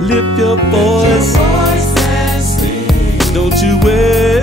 Lift your voice. and sing. Don't you worry.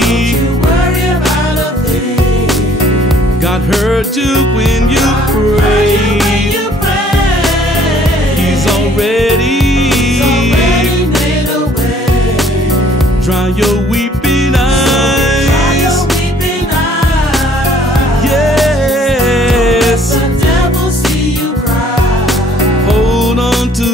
Don't you worry about a thing. God heard you when you Heard you when prayed. He's already He's already made a way. dry your weeping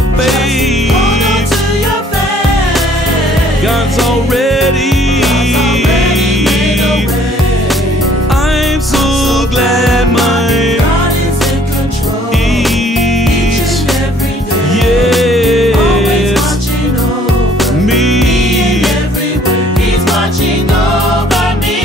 your Hold on to your faith. God's already. already made a way. I'm so glad my God is in control. Each each and every day. Always watching over me me in every way. He's watching over me.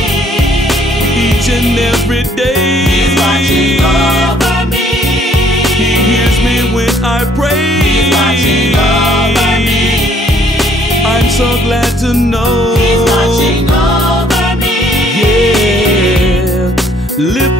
each and every day. He's watching over me. He hears me when I pray. So glad to know. He's watching over me. Yeah. Lift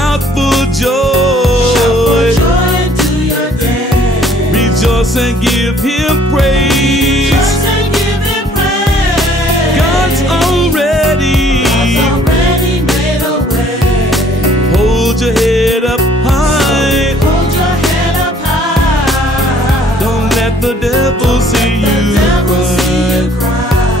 devil see you cry.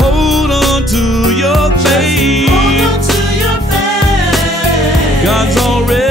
Hold on to your Hold faith. on to your faith. God's already.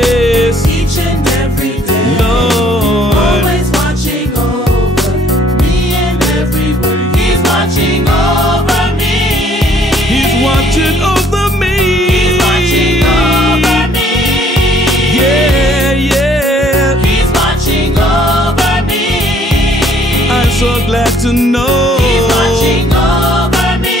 To know. He's watching over me.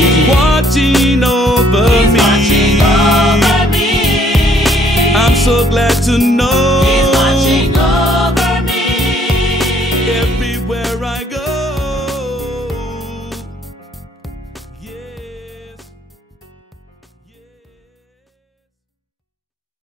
He's watching over He's me. watching over me. I'm so glad to know.